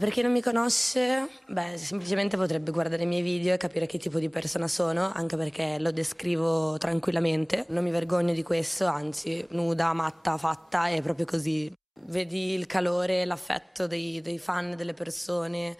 Per chi non mi conosce, beh, semplicemente potrebbe guardare i miei video e capire che tipo di persona sono, anche perché lo descrivo tranquillamente. Non mi vergogno di questo, anzi, nuda, matta, fatta, è proprio così. Vedi il calore, l'affetto dei, dei fan, delle persone,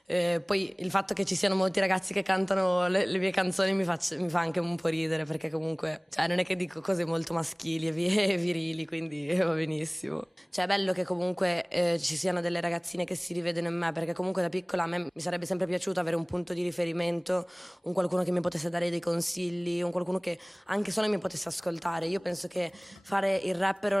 eh, poi il fatto che ci siano molti ragazzi che cantano le, le mie canzoni mi, faccio, mi, fa anche un po' ridere perché comunque cioè, non è che dico cose molto maschili e, virili, quindi va benissimo. Cioè è bello che comunque eh, ci siano delle ragazzine che si rivedono in me perché comunque da piccola a me mi sarebbe sempre piaciuto avere un punto di riferimento, un qualcuno che mi potesse dare dei consigli, un qualcuno che anche solo mi potesse ascoltare. Io penso che fare il rapper o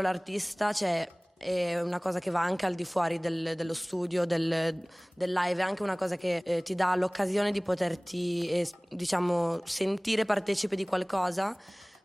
l'artista, cioè è una cosa che va anche al di fuori del, dello studio, del, del, live, è anche una cosa che eh, ti dà l'occasione di poterti, eh, diciamo, sentire partecipe di qualcosa,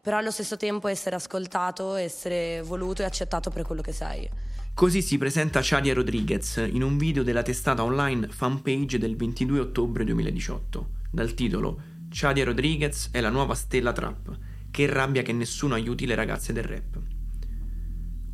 però allo stesso tempo essere ascoltato, essere voluto e accettato per quello che sei. Così si presenta Chadia Rodriguez in un video della testata online fanpage del 22 ottobre 2018, dal titolo Chadia Rodriguez è la nuova stella trap, che rabbia che nessuno aiuti le ragazze del rap.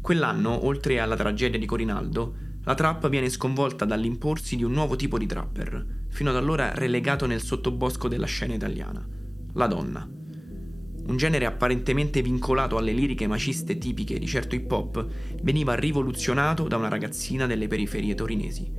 Quell'anno, oltre alla tragedia di Corinaldo, la trap viene sconvolta dall'imporsi di un nuovo tipo di trapper, fino ad allora relegato nel sottobosco della scena italiana, la donna. Un genere apparentemente vincolato alle liriche maciste tipiche di certo hip hop, veniva rivoluzionato da una ragazzina delle periferie torinesi.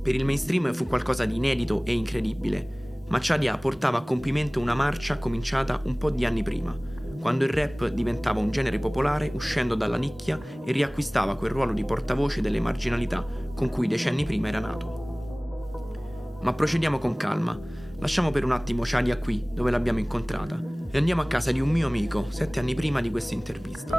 Per il mainstream fu qualcosa di inedito e incredibile, ma Chadia portava a compimento una marcia cominciata un po' di anni prima, quando il rap diventava un genere popolare uscendo dalla nicchia e riacquistava quel ruolo di portavoce delle marginalità con cui decenni prima era nato. Ma procediamo con calma, lasciamo per un attimo Chadia qui, dove l'abbiamo incontrata, e andiamo a casa di un mio amico, sette anni prima di questa intervista.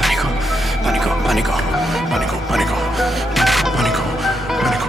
Panico, panico, panico, panico, panico, panico, panico.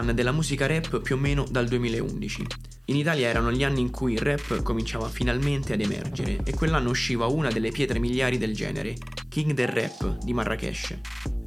Fan della musica rap più o meno dal 2011. In Italia erano gli anni in cui il rap cominciava finalmente ad emergere e quell'anno usciva una delle pietre miliari del genere, King del Rap di Marrakesh.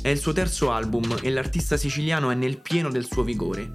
È il suo terzo album e l'artista siciliano è nel pieno del suo vigore.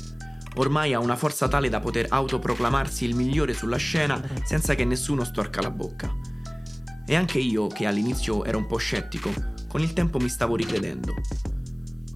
Ormai ha una forza tale da poter autoproclamarsi il migliore sulla scena senza che nessuno storca la bocca. E anche io, che all'inizio ero un po' scettico, con il tempo mi stavo ricredendo.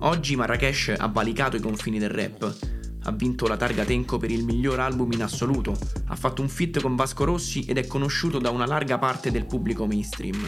Oggi Marrakesh ha valicato i confini del rap, ha vinto la targa Tenco per il miglior album in assoluto, ha fatto un feat con Vasco Rossi ed è conosciuto da una larga parte del pubblico mainstream.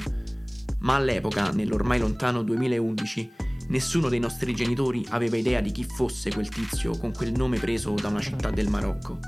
Ma all'epoca, nell'ormai lontano 2011, nessuno dei nostri genitori aveva idea di chi fosse quel tizio con quel nome preso da una città del Marocco.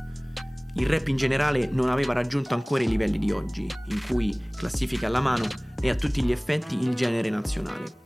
Il rap in generale non aveva raggiunto ancora i livelli di oggi, in cui, classifica alla mano, è a tutti gli effetti il genere nazionale.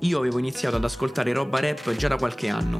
Io avevo iniziato ad ascoltare roba rap già da qualche anno.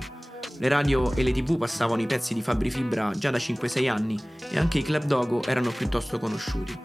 Le radio e le tv passavano i pezzi di Fabri Fibra già da 5-6 anni e anche i Club Dogo erano piuttosto conosciuti.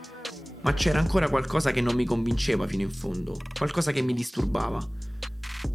Ma c'era ancora qualcosa che non mi convinceva fino in fondo, qualcosa che mi disturbava.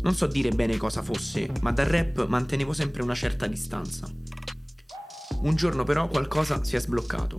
Non so dire bene cosa fosse, ma dal rap mantenevo sempre una certa distanza. Un giorno però qualcosa si è sbloccato.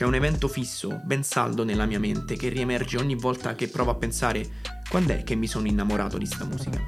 C'è un evento fisso, ben saldo nella mia mente, che riemerge ogni volta che provo a pensare quando è che mi sono innamorato di sta musica?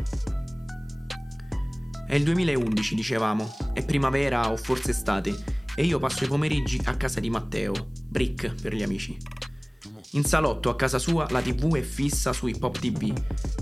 È il 2011, dicevamo, è primavera o forse estate, e io passo i pomeriggi a casa di Matteo, Brick per gli amici. In salotto a casa sua la tv è fissa su Hip Hop TV,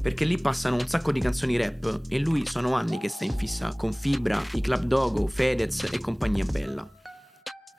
perché lì passano un sacco di canzoni rap e lui sono anni che sta in fissa con Fibra, i Club Dogo, Fedez e compagnia bella.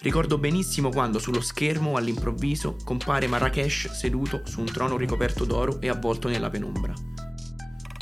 Ricordo benissimo quando sullo schermo all'improvviso compare Marrakesh seduto su un trono ricoperto d'oro e avvolto nella penombra.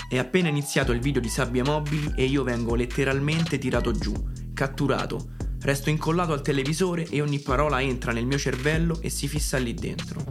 È appena iniziato il video di Sabbia Mobili e io vengo letteralmente tirato giù, catturato, resto incollato al televisore e ogni parola entra nel mio cervello e si fissa lì dentro.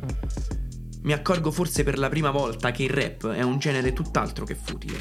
Mi accorgo forse per la prima volta che il rap è un genere tutt'altro che futile,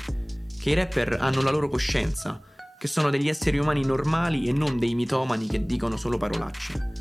che i rapper hanno la loro coscienza, che sono degli esseri umani normali e non dei mitomani che dicono solo parolacce.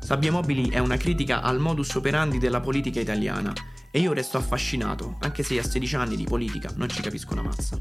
Sabbia Mobili è una critica al modus operandi della politica italiana e io resto affascinato, anche se a 16 anni di politica non ci capisco una mazza.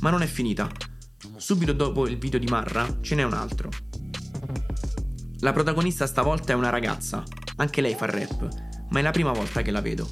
Ma non è finita. Subito dopo il video di Marra ce n'è un altro. La protagonista stavolta è una ragazza, anche lei fa rap, ma è la prima volta che la vedo.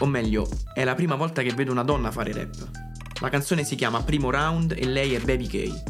O meglio, è la prima volta che vedo una donna fare rap. La canzone si chiama Primo Round e lei è Baby K.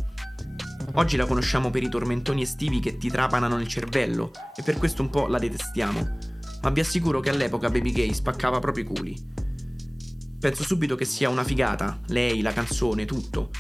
Oggi la conosciamo per i tormentoni estivi che ti trapanano il cervello e per questo un po' la detestiamo, ma vi assicuro che all'epoca Baby K spaccava proprio i culi. Penso subito che sia una figata, lei, la canzone, tutto.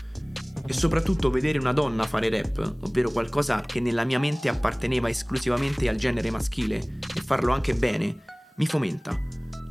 E soprattutto vedere una donna fare rap, ovvero qualcosa che nella mia mente apparteneva esclusivamente al genere maschile, e farlo anche bene, mi fomenta.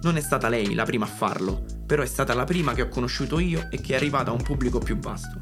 Non è stata lei la prima a farlo, però è stata la prima che ho conosciuto io e che è arrivata a un pubblico più vasto.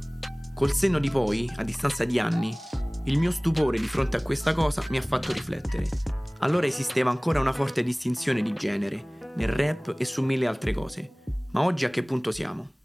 Col senno di poi, a distanza di anni, il mio stupore di fronte a questa cosa mi ha fatto riflettere. Allora esisteva ancora una forte distinzione di genere, nel rap e su mille altre cose. Ma oggi a che punto siamo?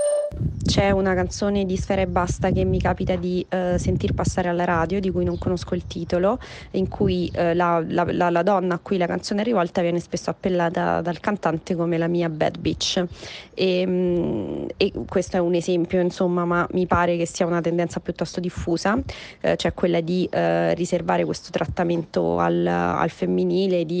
C'è una canzone di Sfera e Basta che mi capita di eh, sentir passare alla radio, di cui non conosco il titolo, in cui eh, la, la, la, la, donna a cui la canzone è rivolta viene spesso appellata dal cantante come la mia bad bitch. E, mm, e questo è un esempio, insomma, ma mi pare che sia una tendenza piuttosto diffusa, eh, cioè quella di eh, riservare questo trattamento al, al, femminile, di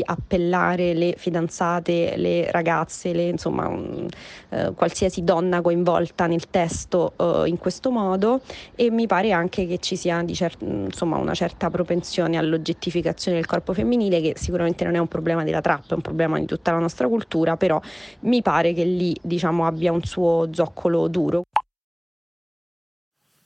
appellare le fidanzate, le ragazze, le, insomma, un, eh, qualsiasi donna coinvolta nel testo uh, in questo modo e mi pare anche che ci sia cer- insomma, una certa propensione all'oggettificazione del corpo femminile che sicuramente non è un problema della trap, è un problema di tutta la nostra cultura, però mi pare che lì diciamo, abbia un suo zoccolo duro.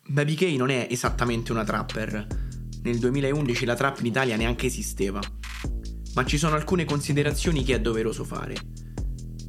Baby K non è esattamente una trapper. Nel 2011 la trap in Italia neanche esisteva. Ma ci sono alcune considerazioni che è doveroso fare.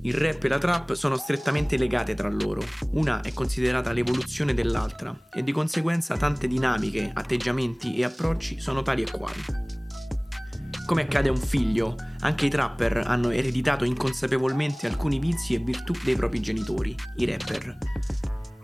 Il rap e la trap sono strettamente legate tra loro, una è considerata l'evoluzione dell'altra e di conseguenza tante dinamiche, atteggiamenti e approcci sono tali e quali. Come accade a un figlio, anche i trapper hanno ereditato inconsapevolmente alcuni vizi e virtù dei propri genitori, i rapper.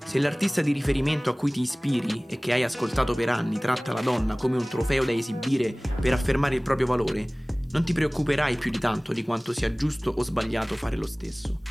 Se l'artista di riferimento a cui ti ispiri e che hai ascoltato per anni tratta la donna come un trofeo da esibire per affermare il proprio valore, non ti preoccuperai più di tanto di quanto sia giusto o sbagliato fare lo stesso.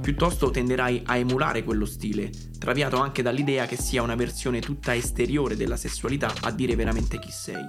Piuttosto tenderai a emulare quello stile, traviato anche dall'idea che sia una versione tutta esteriore della sessualità a dire veramente chi sei.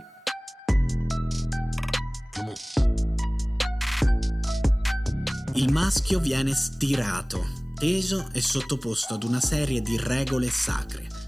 Il maschio viene stirato, teso e sottoposto ad una serie di regole sacre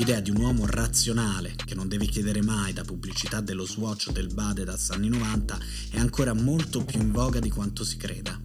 L'idea di un uomo razionale, che non deve chiedere mai da pubblicità dello Swatch o del Badedas anni 90, è ancora molto più in voga di quanto si creda.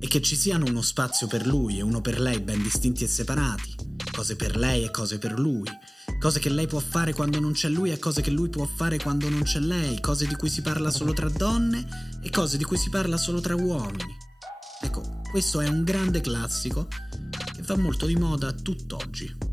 E che ci siano uno spazio per lui e uno per lei ben distinti e separati, cose per lei e cose per lui, cose che lei può fare quando non c'è lui e cose che lui può fare quando non c'è lei, cose di cui si parla solo tra donne e cose di cui si parla solo tra uomini. Ecco, questo è un grande classico che va molto di moda tutt'oggi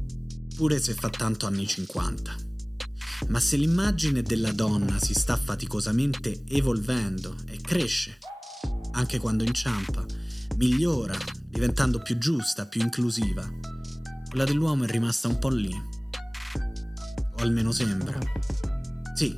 pure se fa tanto anni 50. Ma se l'immagine della donna si sta faticosamente evolvendo e cresce, anche quando inciampa, migliora, diventando più giusta, più inclusiva, quella dell'uomo è rimasta un po' lì. O almeno sembra. Sì,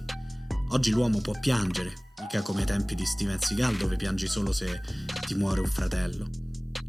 oggi l'uomo può piangere, mica come ai tempi di Steven Seagal dove piangi solo se ti muore un fratello.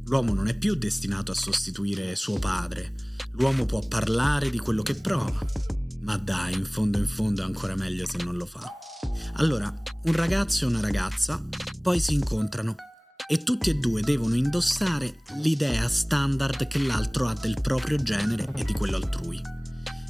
L'uomo non è più destinato a sostituire suo padre, L'uomo può parlare di quello che prova, ma dai, in fondo in fondo è ancora meglio se non lo fa. Allora, un ragazzo e una ragazza poi si incontrano e tutti e due devono indossare l'idea standard che l'altro ha del proprio genere e di quello altrui.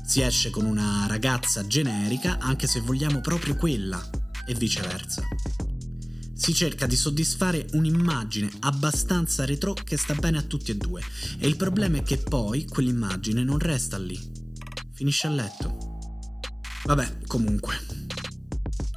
Si esce con una ragazza generica anche se vogliamo proprio quella e viceversa si cerca di soddisfare un'immagine abbastanza retro che sta bene a tutti e due. E il problema è che poi quell'immagine non resta lì, finisce a letto. Vabbè, comunque.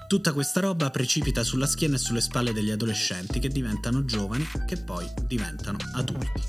Tutta questa roba precipita sulla schiena e sulle spalle degli adolescenti che diventano giovani, che poi diventano adulti.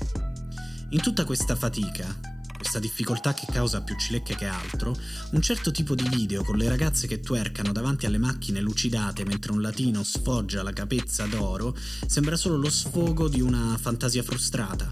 In tutta questa fatica, questa difficoltà che causa più cilecche che altro, un certo tipo di video con le ragazze che twercano davanti alle macchine lucidate mentre un latino sfoggia la capezza d'oro sembra solo lo sfogo di una fantasia frustrata.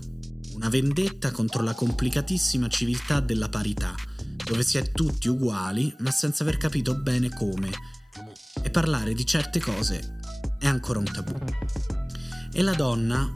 Una vendetta contro la complicatissima civiltà della parità, dove si è tutti uguali ma senza aver capito bene come. E parlare di certe cose è ancora un tabù. E la donna,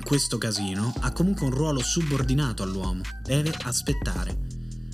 questo casino, ha comunque un ruolo subordinato all'uomo, deve aspettare.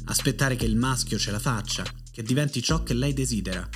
Aspettare che il maschio ce la faccia, che diventi ciò che lei desidera.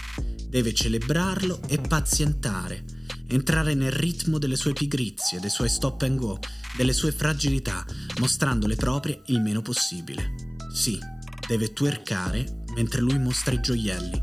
Deve celebrarlo e pazientare, entrare nel ritmo delle sue pigrizie, dei suoi stop and go, delle sue fragilità, mostrando le proprie il meno possibile. Sì, deve twerkare mentre lui mostra i gioielli.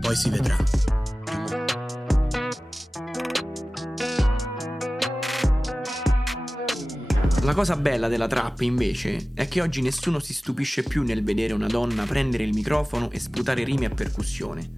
Poi si vedrà. La cosa bella della trap, invece, è che oggi nessuno si stupisce più nel vedere una donna prendere il microfono e sputare rime a percussione.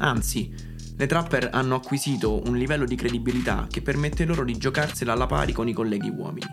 Anzi, le trapper hanno acquisito un livello di credibilità che permette loro di giocarsela alla pari con i colleghi uomini.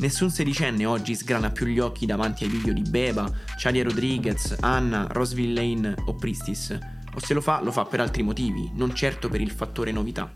Nessun sedicenne oggi sgrana più gli occhi davanti ai video di Beba, Chalia Rodriguez, Anna, Roseville Lane o Pristis, o se lo fa lo fa per altri motivi, non certo per il fattore novità.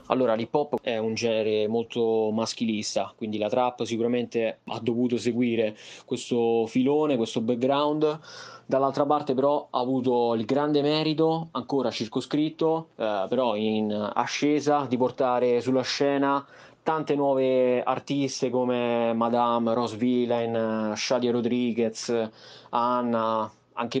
Allora, l'hip hop è un genere molto maschilista, quindi la trap sicuramente ha dovuto seguire questo filone, questo background. Dall'altra parte però ha avuto il grande merito, ancora circoscritto, eh, però in ascesa, di portare sulla scena tante nuove artiste come Madame, Rose Villain, Shadia Rodriguez, Anna, anche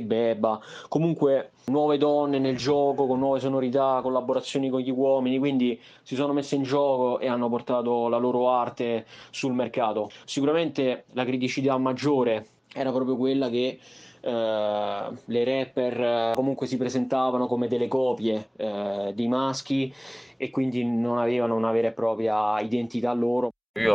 Beba, comunque nuove donne nel gioco con nuove sonorità, collaborazioni con gli uomini, quindi si sono messe in gioco e hanno portato la loro arte sul mercato. Sicuramente la criticità maggiore era proprio quella che eh, le rapper eh, comunque si presentavano come delle copie eh, dei maschi e quindi non avevano una vera e propria identità loro. Io ho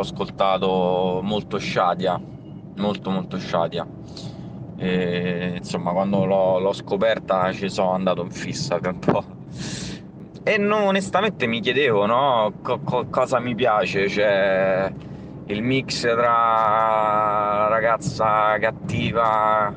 ascoltato molto Shadia, molto molto Shadia e, insomma, quando l'ho, l'ho, scoperta ci sono andato in fissa per un po'. E no, onestamente mi chiedevo no, co- co- cosa mi piace, cioè il mix tra ragazza cattiva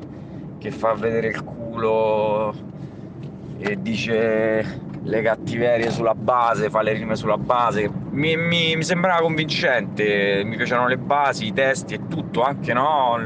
che fa vedere il culo e dice le cattiverie sulla base, fa le rime sulla base. Mi, mi, mi sembrava convincente, mi piacevano le basi, i testi e tutto, anche no,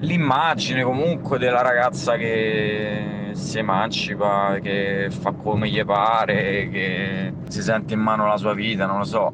l'immagine comunque della ragazza che si emancipa, che fa come gli pare, che si sente in mano la sua vita, non lo so.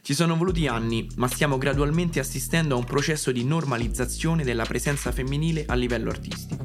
Ci sono voluti anni, ma stiamo gradualmente assistendo a un processo di normalizzazione della presenza femminile a livello artistico.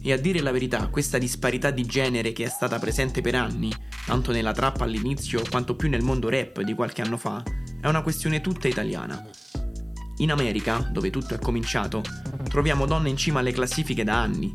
E a dire la verità, questa disparità di genere che è stata presente per anni, tanto nella trappa all'inizio quanto più nel mondo rap di qualche anno fa, è una questione tutta italiana. In America, dove tutto è cominciato, troviamo donne in cima alle classifiche da anni.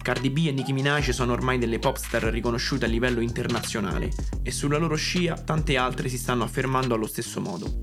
Cardi B e Nicki Minaj sono ormai delle pop star riconosciute a livello internazionale e sulla loro scia tante altre si stanno affermando allo stesso modo.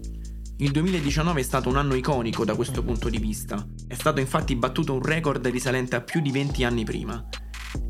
Il 2019 è stato un anno iconico da questo punto di vista. È stato infatti battuto un record risalente a più di 20 anni prima.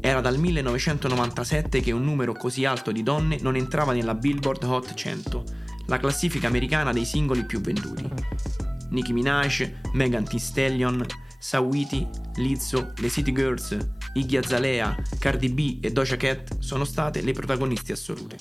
Era dal 1997 che un numero così alto di donne non entrava nella Billboard Hot 100, la classifica americana dei singoli più venduti. Nicki Minaj, Megan Thee Stallion, Sawiti, Lizzo, le City Girls, Iggy Azalea, Cardi B e Doja Cat sono state le protagoniste assolute.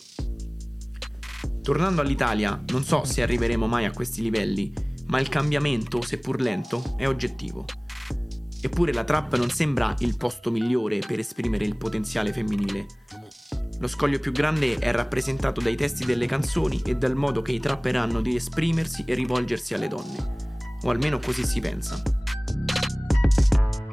Tornando all'Italia, non so se arriveremo mai a questi livelli, ma il cambiamento, seppur lento, è oggettivo. Eppure la trap non sembra il posto migliore per esprimere il potenziale femminile. Lo scoglio più grande è rappresentato dai testi delle canzoni e dal modo che i trapper hanno di esprimersi e rivolgersi alle donne. O almeno così si pensa.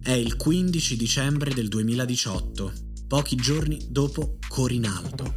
È il 15 dicembre del 2018, pochi giorni dopo Corinaldo.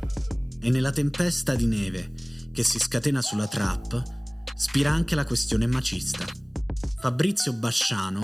E nella tempesta di neve che si scatena sulla trap, spira anche la questione macista. Fabrizio Basciano,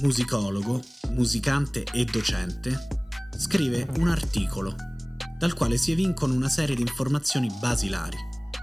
musicologo, musicante e docente, scrive un articolo dal quale si evincono una serie di informazioni basilari.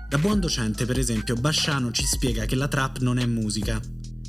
Da buon docente, per esempio, Basciano ci spiega che la trap non è musica,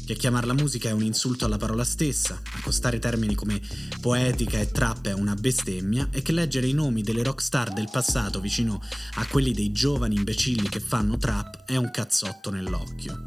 che chiamarla musica è un insulto alla parola stessa, accostare termini come poetica e trap è una bestemmia e che leggere i nomi delle rockstar del passato vicino a quelli dei giovani imbecilli che fanno trap è un cazzotto nell'occhio.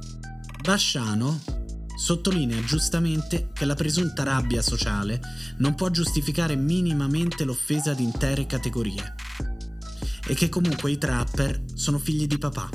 Basciano sottolinea giustamente che la presunta rabbia sociale non può giustificare minimamente l'offesa di intere categorie e che comunque i trapper sono figli di papà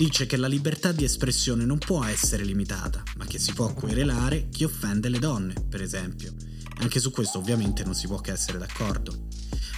dice che la libertà di espressione non può essere limitata, ma che si può querelare chi offende le donne, per esempio. Anche su questo ovviamente non si può che essere d'accordo.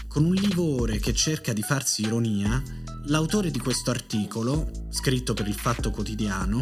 Con un livore che cerca di farsi ironia, l'autore di questo articolo, scritto per il Fatto Quotidiano,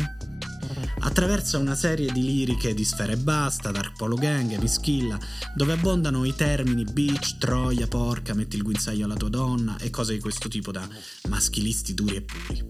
attraversa una serie di liriche di Sfera e Basta, Dark Polo Gang, Mischilla, dove abbondano i termini bitch, troia, porca, metti il guinzaglio alla tua donna e cose di questo tipo da maschilisti duri e puri.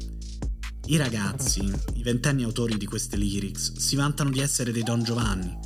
I ragazzi, i ventenni autori di queste lyrics, si vantano di essere dei Don Giovanni.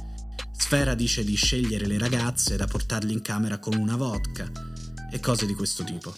Sfera dice di scegliere le ragazze da portarli in camera con una vodka e cose di questo tipo.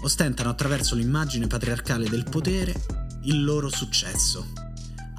Ostentano attraverso l'immagine patriarcale del potere il loro successo.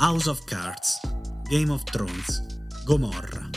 House of Cards, Game of Thrones, Gomorra.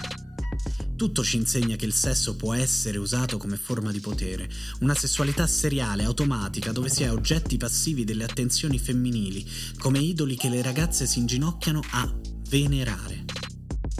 Tutto ci insegna che il sesso può essere usato come forma di potere, una sessualità seriale, automatica, dove si è oggetti passivi delle attenzioni femminili, come idoli che le ragazze si inginocchiano a venerare.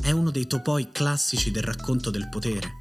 È uno dei topoi classici del racconto del potere.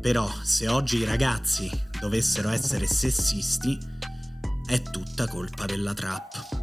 Però, se oggi i ragazzi dovessero essere sessisti, è tutta colpa della trap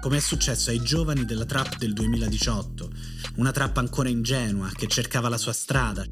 come è successo ai giovani della trap del 2018, una trap ancora ingenua che cercava la sua strada,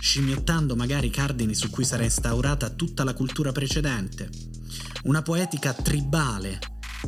scimmiottando magari i cardini su cui sarà instaurata tutta la cultura precedente, una poetica tribale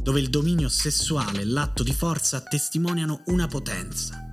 dove il dominio sessuale e l'atto di forza testimoniano una potenza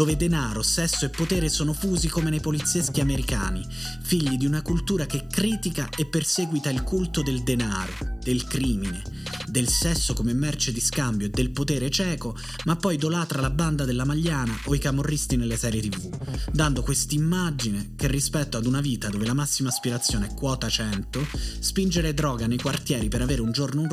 dove denaro, sesso e potere sono fusi come nei polizieschi americani, figli di una cultura che critica e perseguita il culto del denaro, del crimine, del sesso come merce di scambio e del potere cieco, ma poi idolatra la banda della Magliana o i camorristi nelle serie tv, dando quest'immagine che rispetto ad una vita dove la massima aspirazione è quota 100, spingere droga nei quartieri per avere un giorno un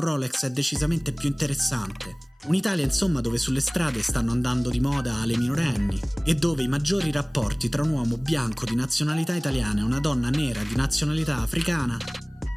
Rolex è decisamente più interessante. Un'Italia insomma dove sulle strade stanno andando di moda le minorenni e dove i maggiori rapporti tra un uomo bianco di nazionalità italiana e una donna nera di nazionalità africana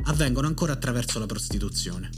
avvengono ancora attraverso la prostituzione.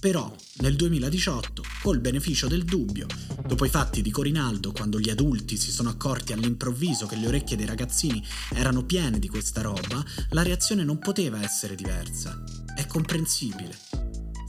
Però nel 2018, col beneficio del dubbio, dopo i fatti di Corinaldo, quando gli adulti si sono accorti all'improvviso che le orecchie dei ragazzini erano piene di questa roba, la reazione non poteva essere diversa. È comprensibile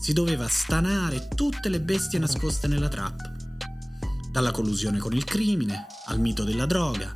si doveva stanare tutte le bestie nascoste nella trappa. Dalla collusione con il crimine, al mito della droga,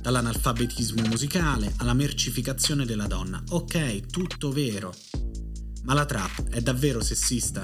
dall'analfabetismo musicale alla mercificazione della donna. Ok, tutto vero. Ma la trap è davvero sessista?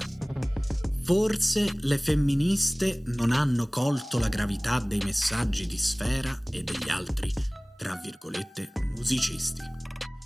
Forse le femministe non hanno colto la gravità dei messaggi di Sfera e degli altri, tra virgolette, musicisti.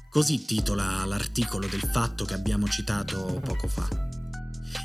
Così titola l'articolo del fatto che abbiamo citato poco fa.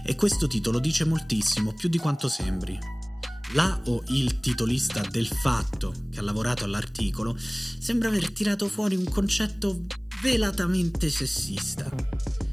E questo titolo dice moltissimo, più di quanto sembri. La o il titolista del fatto che ha lavorato all'articolo sembra aver tirato fuori un concetto velatamente sessista.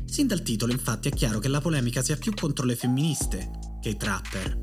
Sin dal titolo infatti è chiaro che la polemica sia più contro le femministe che i trapper.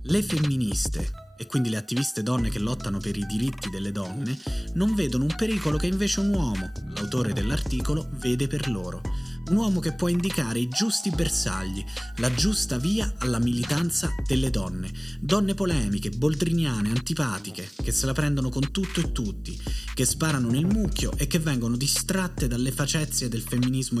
Le femministe, e quindi le attiviste donne che lottano per i diritti delle donne, non vedono un pericolo che invece un uomo, l'autore dell'articolo, vede per loro un uomo che può indicare i giusti bersagli, la giusta via alla militanza delle donne, donne polemiche, boldriniane, antipatiche, che se la prendono con tutto e tutti, che sparano nel mucchio e che vengono distratte dalle facezie del femminismo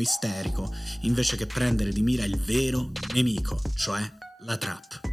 isterico, invece che prendere di mira il vero nemico, cioè la trap.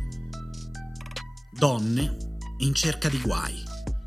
Donne in cerca di guai,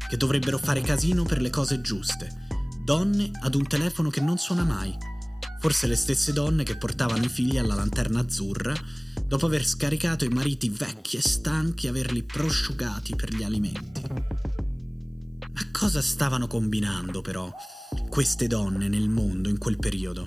che dovrebbero fare casino per le cose giuste, donne ad un telefono che non suona mai, forse le stesse donne che portavano i figli alla lanterna azzurra dopo aver scaricato i mariti vecchi e stanchi e averli prosciugati per gli alimenti. Ma cosa stavano combinando però queste donne nel mondo in quel periodo?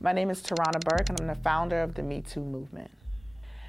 My name is Tarana Burke and I'm the founder of the Me Too movement.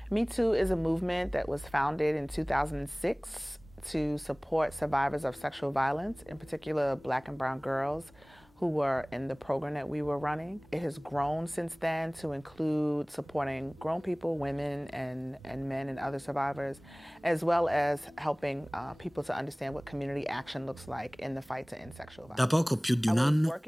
Me Too is a movement that was founded in 2006 to support survivors of sexual violence, in particular black and brown girls who were in the program that we were running. It has grown since then to include supporting grown people, women, and, and men and other survivors, as well as helping uh, people to understand what community action looks like in the fight to end sexual violence. Da poco più di un anno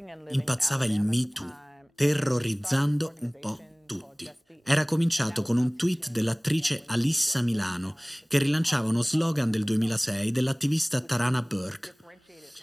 impazzava il Me Too, terrorizzando un po' tutti. Era cominciato con un tweet dell'attrice Alissa Milano che rilanciava uno slogan del 2006 dell'attivista Tarana Burke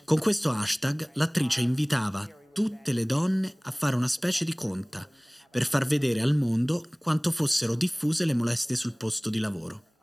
con questo hashtag l'attrice invitava tutte le donne a fare una specie di conta per far vedere al mondo quanto fossero diffuse le molestie sul posto di lavoro.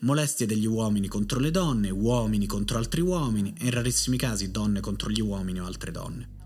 Molestie degli uomini contro le donne, uomini contro altri uomini e in rarissimi casi donne contro gli uomini o altre donne.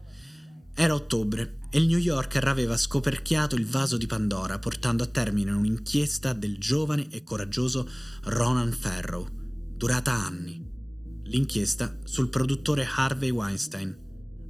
Era ottobre e il New Yorker aveva scoperchiato il vaso di Pandora portando a termine un'inchiesta del giovane e coraggioso Ronan Farrow, durata anni. L'inchiesta sul produttore Harvey Weinstein,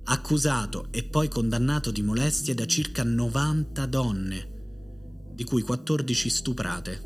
accusato e poi condannato di molestie da circa 90 donne, di cui 14 stuprate.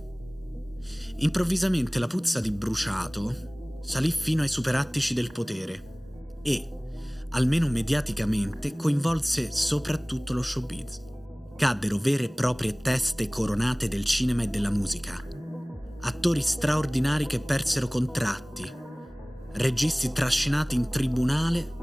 Improvvisamente la puzza di bruciato salì fino ai superattici del potere e, almeno mediaticamente, coinvolse soprattutto lo showbiz. Caddero vere e proprie teste coronate del cinema e della musica. Attori straordinari che persero contratti, registi trascinati in tribunale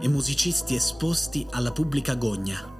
e musicisti esposti alla pubblica gogna.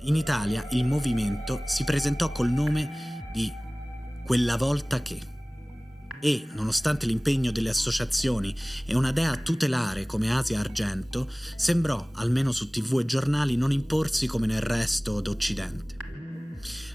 In Italia il movimento si presentò col nome di Quella volta che e, nonostante l'impegno delle associazioni e una dea tutelare come Asia Argento, sembrò, almeno su tv e giornali, non imporsi come nel resto d'Occidente.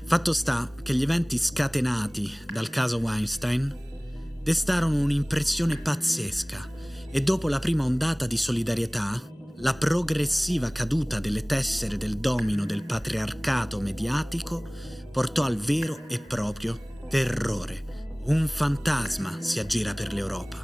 Fatto sta che gli eventi scatenati dal caso Weinstein destarono un'impressione pazzesca e dopo la prima ondata di solidarietà, la progressiva caduta delle tessere del domino del patriarcato mediatico portò al vero e proprio terrore. Un fantasma si aggira per l'Europa.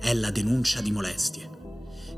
È la denuncia di molestie.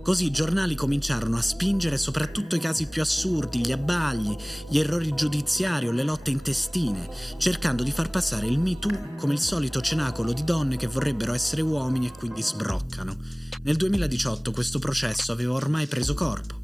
Così i giornali cominciarono a spingere soprattutto i casi più assurdi, gli abbagli, gli errori giudiziari o le lotte intestine, cercando di far passare il Me Too come il solito cenacolo di donne che vorrebbero essere uomini e quindi sbroccano. Nel 2018 questo processo aveva ormai preso corpo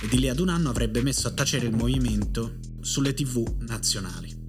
e di lì ad un anno avrebbe messo a tacere il movimento sulle tv nazionali.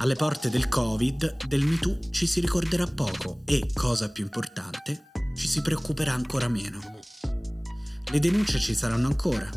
Alle porte del Covid, del Me Too ci si ricorderà poco e, cosa più importante, ci si preoccuperà ancora meno. Le denunce ci saranno ancora.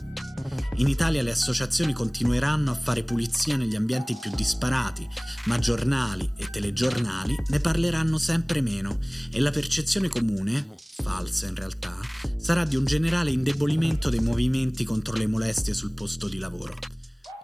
In Italia le associazioni continueranno a fare pulizia negli ambienti più disparati, ma giornali e telegiornali ne parleranno sempre meno e la percezione comune, falsa in realtà, sarà di un generale indebolimento dei movimenti contro le molestie sul posto di lavoro.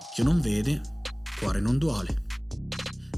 Occhio non vede, cuore non duole.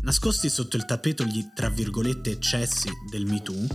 Nascosti sotto il tappeto gli tra virgolette eccessi del MeToo,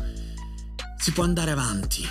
si può andare avanti,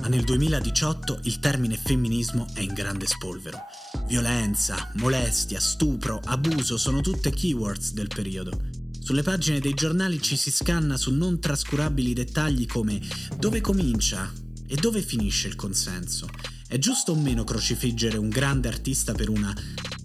ma nel 2018 il termine femminismo è in grande spolvero. Violenza, molestia, stupro, abuso sono tutte keywords del periodo. Sulle pagine dei giornali ci si scanna su non trascurabili dettagli come dove comincia e dove finisce il consenso. È giusto o meno crocifiggere un grande artista per una,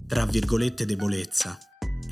tra virgolette, debolezza?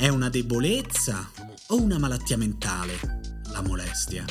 È una debolezza o una malattia mentale? La molestia.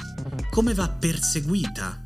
Come va perseguita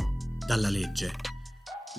dalla legge?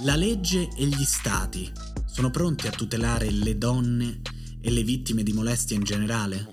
La legge e gli stati sono pronti a tutelare le donne e le vittime di molestia in generale?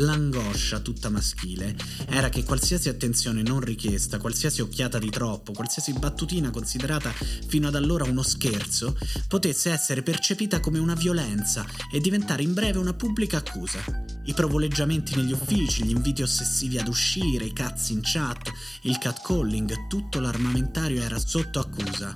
L'angoscia tutta maschile era che qualsiasi attenzione non richiesta, qualsiasi occhiata di troppo, qualsiasi battutina considerata fino ad allora uno scherzo, potesse essere percepita come una violenza e diventare in breve una pubblica accusa. I provoleggiamenti negli uffici, gli inviti ossessivi ad uscire, i cazzi in chat, il catcalling, tutto l'armamentario era sotto accusa.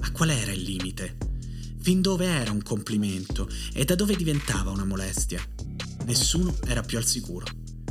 Ma qual era il limite? Fin dove era un complimento e da dove diventava una molestia? Nessuno era più al sicuro.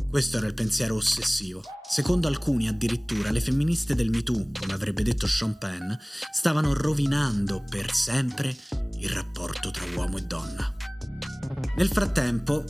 Questo era il pensiero ossessivo. Secondo alcuni, addirittura, le femministe del MeToo, come avrebbe detto Sean Penn, stavano rovinando per sempre il rapporto tra uomo e donna. Nel frattempo,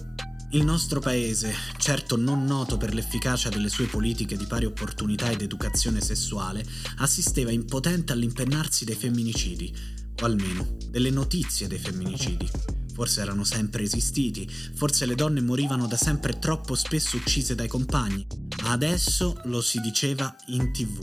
il nostro paese, certo non noto per l'efficacia delle sue politiche di pari opportunità ed educazione sessuale, assisteva impotente all'impennarsi dei femminicidi, o almeno delle notizie dei femminicidi. Forse erano sempre esistiti, forse le donne morivano da sempre troppo spesso uccise dai compagni, ma adesso lo si diceva in tv.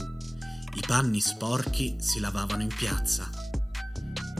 I panni sporchi si lavavano in piazza.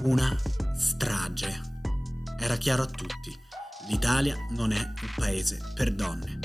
Una strage. Era chiaro a tutti l'Italia non è un paese per donne.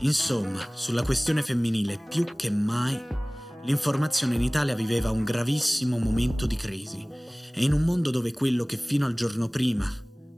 Insomma, sulla questione femminile più che mai, l'informazione in Italia viveva un gravissimo momento di crisi e in un mondo dove quello che fino al giorno prima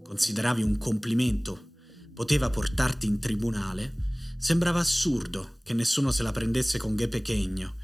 consideravi un complimento poteva portarti in tribunale, sembrava assurdo che nessuno se la prendesse con Ghe Pechegno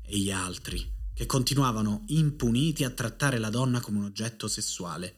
e gli altri, che continuavano impuniti a trattare la donna come un oggetto sessuale.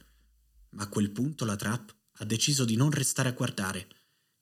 Ma a quel punto la trap ha deciso di non restare a guardare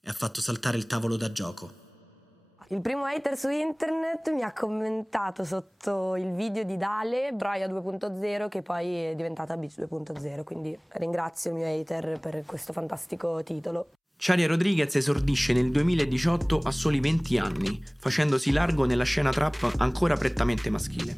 e ha fatto saltare il tavolo da gioco. Il primo hater su internet mi ha commentato sotto il video di Dale, Braia 2.0, che poi è diventata Beach 2.0, quindi ringrazio il mio hater per questo fantastico titolo. Charia Rodriguez esordisce nel 2018 a soli 20 anni, facendosi largo nella scena trap ancora prettamente maschile.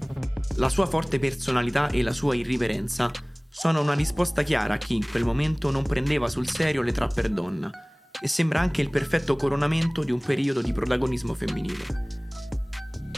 La sua forte personalità e la sua irriverenza sono una risposta chiara a chi in quel momento non prendeva sul serio le trapper donna e sembra anche il perfetto coronamento di un periodo di protagonismo femminile.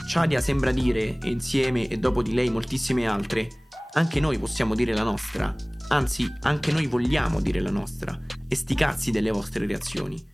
Chadia sembra dire, e insieme e dopo di lei moltissime altre, anche noi possiamo dire la nostra, anzi anche noi vogliamo dire la nostra, e sti cazzi delle vostre reazioni.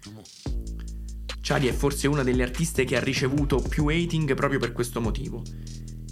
Chadia è forse una delle artiste che ha ricevuto più hating proprio per questo motivo.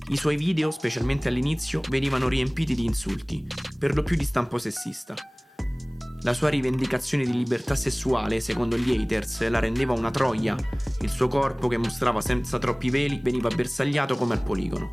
I suoi video, specialmente all'inizio, venivano riempiti di insulti, per lo più di stampo sessista. La sua rivendicazione di libertà sessuale, secondo gli haters, la rendeva una troia. Il suo corpo, che mostrava senza troppi veli, veniva bersagliato come al poligono.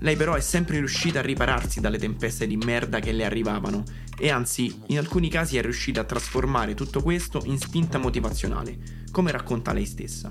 Lei però è sempre riuscita a ripararsi dalle tempeste di merda che le arrivavano e anzi, in alcuni casi è riuscita a trasformare tutto questo in spinta motivazionale, come racconta lei stessa.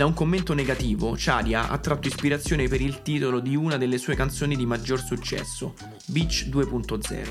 Da un commento negativo, Chadia ha tratto ispirazione per il titolo di una delle sue canzoni di maggior successo, Beach 2.0.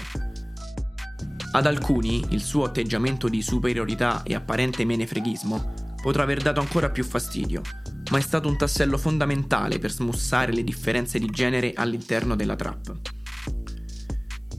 Ad alcuni il suo atteggiamento di superiorità e apparente menefreghismo potrà aver dato ancora più fastidio, ma è stato un tassello fondamentale per smussare le differenze di genere all'interno della trap.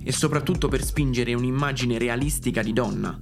E soprattutto per spingere un'immagine realistica di donna,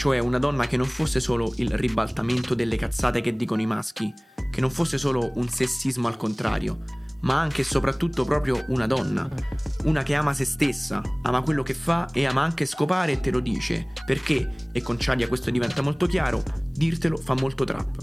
cioè una donna che non fosse solo il ribaltamento delle cazzate che dicono i maschi, che non fosse solo un sessismo al contrario, ma anche e soprattutto proprio una donna. Una che ama se stessa, ama quello che fa e ama anche scopare e te lo dice. Perché, e con Ciadia questo diventa molto chiaro, dirtelo fa molto trap.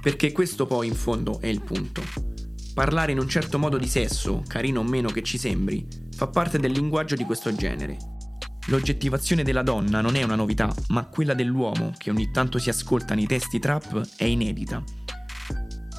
Perché questo poi in fondo è il punto. Parlare in un certo modo di sesso, carino o meno che ci sembri, fa parte del linguaggio di questo genere. L'oggettivazione della donna non è una novità, ma quella dell'uomo, che ogni tanto si ascolta nei testi trap, è inedita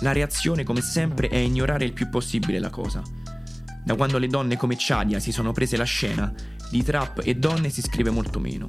la reazione, come sempre, è ignorare il più possibile la cosa. Da quando le donne come Chadia si sono prese la scena, di trap e donne si scrive molto meno.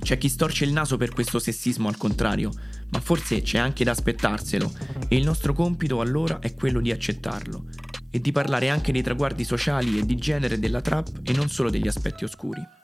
C'è chi storce il naso per questo sessismo al contrario, ma forse c'è anche da aspettarselo e il nostro compito allora è quello di accettarlo e di parlare anche dei traguardi sociali e di genere della trap e non solo degli aspetti oscuri.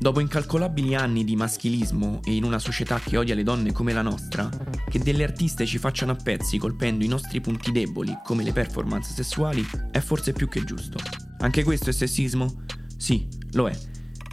Dopo incalcolabili anni di maschilismo e in una società che odia le donne come la nostra, che delle artiste ci facciano a pezzi colpendo i nostri punti deboli come le performance sessuali è forse più che giusto. Anche questo è sessismo? Sì, lo è,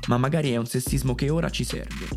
ma magari è un sessismo che ora ci serve.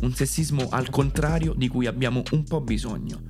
Un sessismo al contrario di cui abbiamo un po' bisogno.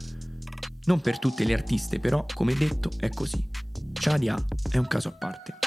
Non per tutte le artiste, però, come detto, è così. Chadia è un caso a parte.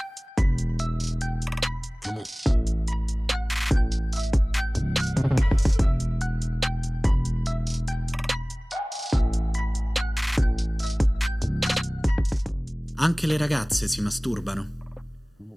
Anche le ragazze si masturbano.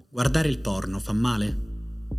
Guardare il porno fa male?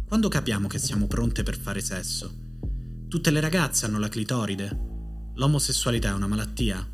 Quando capiamo che siamo pronte per fare sesso? Tutte le ragazze hanno la clitoride? L'omosessualità è una malattia?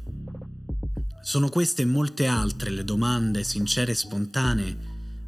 Sono queste e molte altre le domande sincere e spontanee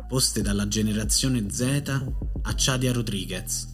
poste dalla generazione Z a Chadia Rodriguez.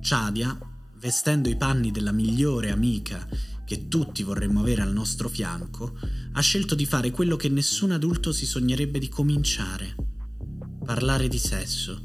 Chadia, vestendo i panni della migliore amica che tutti vorremmo avere al nostro fianco, ha scelto di fare quello che nessun adulto si sognerebbe di cominciare. Parlare di sesso.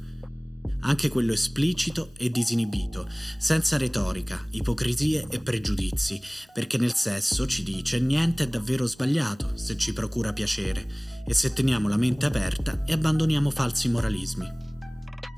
Anche quello esplicito e disinibito, senza retorica, ipocrisie e pregiudizi, perché nel sesso, ci dice, niente è davvero sbagliato se ci procura piacere e se teniamo la mente aperta e abbandoniamo falsi moralismi.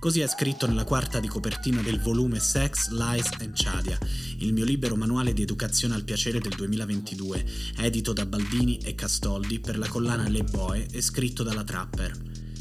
Così è scritto nella quarta di copertina del volume Sex, Lies and Chadia, il mio libero manuale di educazione al piacere del 2022, edito da Baldini e Castoldi per la collana Le Boe e scritto dalla Trapper.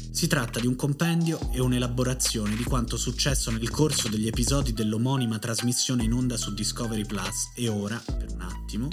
Si tratta di un compendio e un'elaborazione di quanto successo nel corso degli episodi dell'omonima trasmissione in onda su Discovery Plus e ora, per un attimo,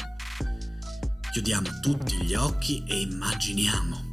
chiudiamo tutti gli occhi e immaginiamo.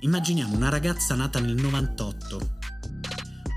Immaginiamo una ragazza nata nel 98,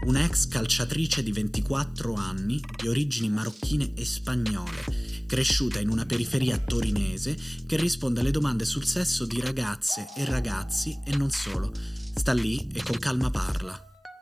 una ex calciatrice di 24 anni, di origini marocchine e spagnole, cresciuta in una periferia torinese che risponde alle domande sul sesso di ragazze e ragazzi e non solo. Sta lì e con calma parla.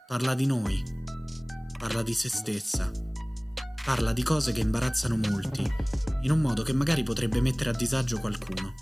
Parla di noi. parla di se stessa, parla di cose che imbarazzano molti, in un modo che magari potrebbe mettere a disagio qualcuno,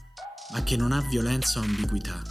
ma che non ha violenza o ambiguità.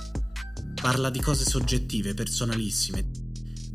Parla di cose soggettive, personalissime,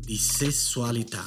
di sessualità,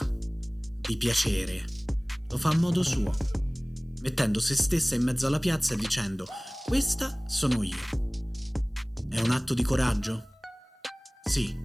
di piacere. Lo fa a modo suo, mettendo se stessa in mezzo alla piazza e dicendo questa sono io. È un atto di coraggio? Sì.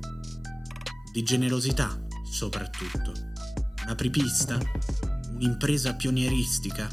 Di generosità, soprattutto. Una apripista? Un'impresa pionieristica?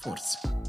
Forse.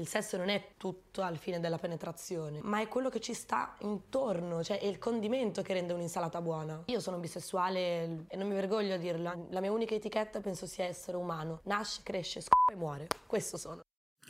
Il sesso non è tutto al fine della penetrazione, ma è quello che ci sta intorno, cioè è il condimento che rende un'insalata buona. Io sono bisessuale e non mi vergoglio a dirlo, la mia unica etichetta penso sia essere umano. Nasce, cresce, scopa e muore. Questo sono.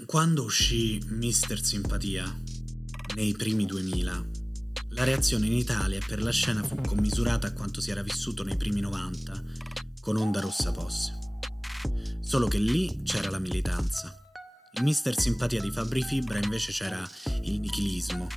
Quando uscì Mister Simpatia, nei primi 2000, la reazione in Italia per la scena fu commisurata a quanto si era vissuto nei primi 90 con Onda Rossa Posse. Solo che lì c'era la militanza. In Mister Simpatia di Fabri Fibra invece c'era il nichilismo,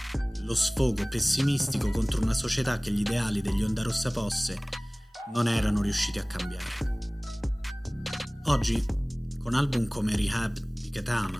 lo sfogo pessimistico contro una società che gli ideali degli Onda Rossa Posse non erano riusciti a cambiare. Oggi, con album come Rehab di Ketama,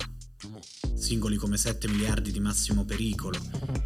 singoli come 7 miliardi di massimo pericolo,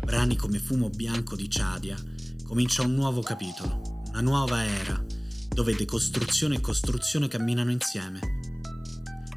brani come Fumo bianco di Ciadia, comincia un nuovo capitolo, una nuova era, dove decostruzione e costruzione camminano insieme.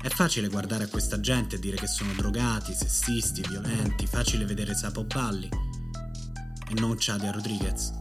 È facile guardare a questa gente e dire che sono drogati, sessisti, violenti, facile vedere Sapo Balli e non Ciadia Rodriguez.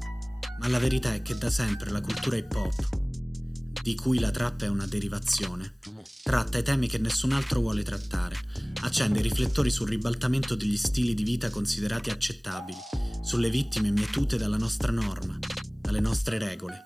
Ma la verità è che da sempre la cultura hip hop, di cui la trappa è una derivazione, tratta i temi che nessun altro vuole trattare, accende i riflettori sul ribaltamento degli stili di vita considerati accettabili, sulle vittime mietute dalla nostra norma, dalle nostre regole,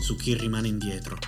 su chi rimane indietro.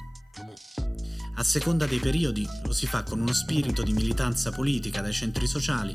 A seconda dei periodi lo si fa con uno spirito di militanza politica dai centri sociali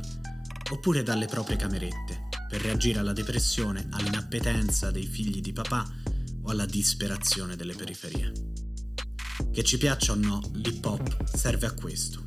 oppure dalle proprie camerette, per reagire alla depressione, all'inappetenza dei figli di papà o alla disperazione delle periferie. Che ci piaccia o no, l'hip hop serve a questo,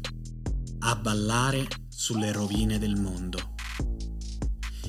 a ballare sulle rovine del mondo.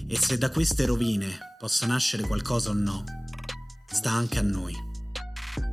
E se da queste rovine possa nascere qualcosa o no, sta anche a noi.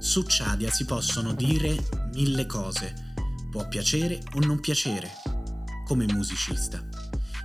Su Ciadia si possono dire mille cose, può piacere o non piacere, come musicista.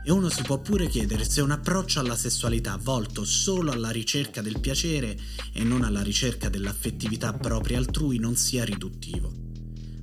E uno si può pure chiedere se un approccio alla sessualità volto solo alla ricerca del piacere e non alla ricerca dell'affettività propria altrui non sia riduttivo.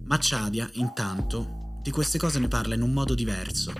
Ma Ciadia, intanto, di queste cose ne parla in un modo diverso,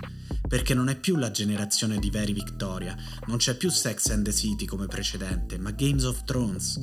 perché non è più la generazione di veri Victoria, non c'è più Sex and the City come precedente, ma Games of Thrones.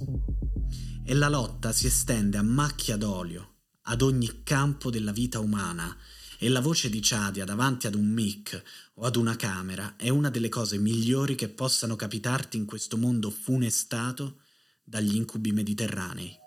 E la lotta si estende a macchia d'olio, ad ogni campo della vita umana, e la voce di Ciadia davanti ad un mic o ad una camera è una delle cose migliori che possano capitarti in questo mondo funestato dagli incubi mediterranei.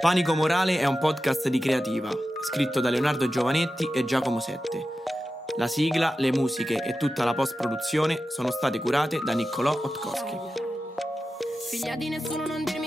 Panico Morale è un podcast di creativa, scritto da Leonardo Giovanetti e Giacomo Sette. La sigla, le musiche e tutta la post-produzione sono state curate da Niccolò Otkowski. Figlia di nessuno non dire